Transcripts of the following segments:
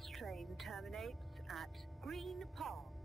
This train terminates at Green Park.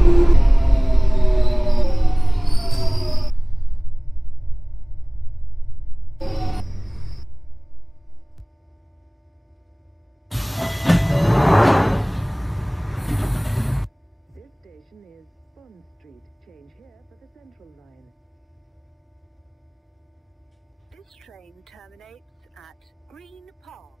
At Green Park.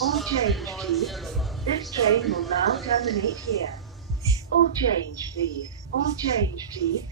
All change, please. This train will now terminate here. All change, please. All change, please.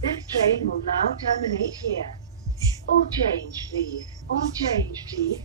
This train will now terminate here. All change, please. All change, please.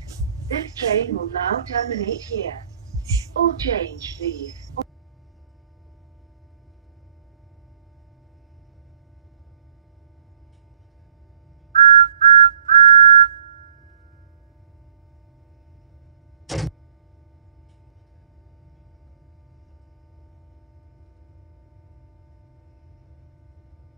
This train will now terminate here. All change, please.